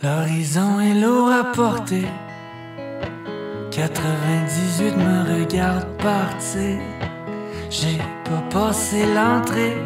L'horizon est lourd à porter. 98 me regarde partir. J'ai pas passé l'entrée.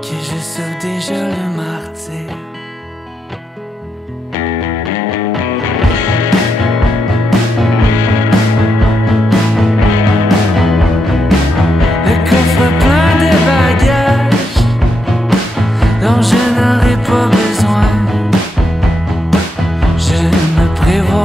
Que je sauve déjà le martyr.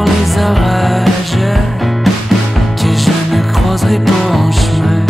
Les orages que je ne croiserai pas en chemin.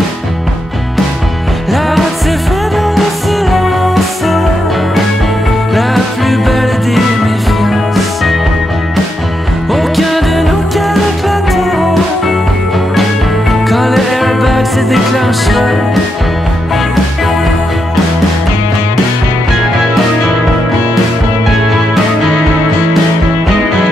La route s'est faite dans le silence, la plus belle des méfiances. Aucun de nous qu'à éclater quand le airbag se déclenchera.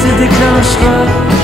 L'airbag se déclenchera.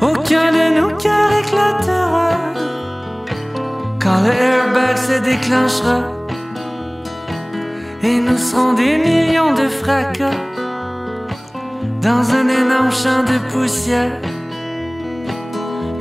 Aucun de nous cœurs éclatera quand le airbag se déclenchera. Et nous serons des millions de fracas dans un énorme champ de poussière.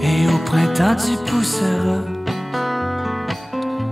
Et au printemps tu pousseras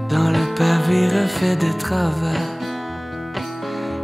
dans le pavé refait de travers.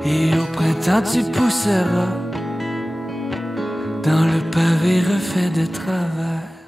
Et au printemps tu pousseras dans le pavé refait de travers.